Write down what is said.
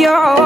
your.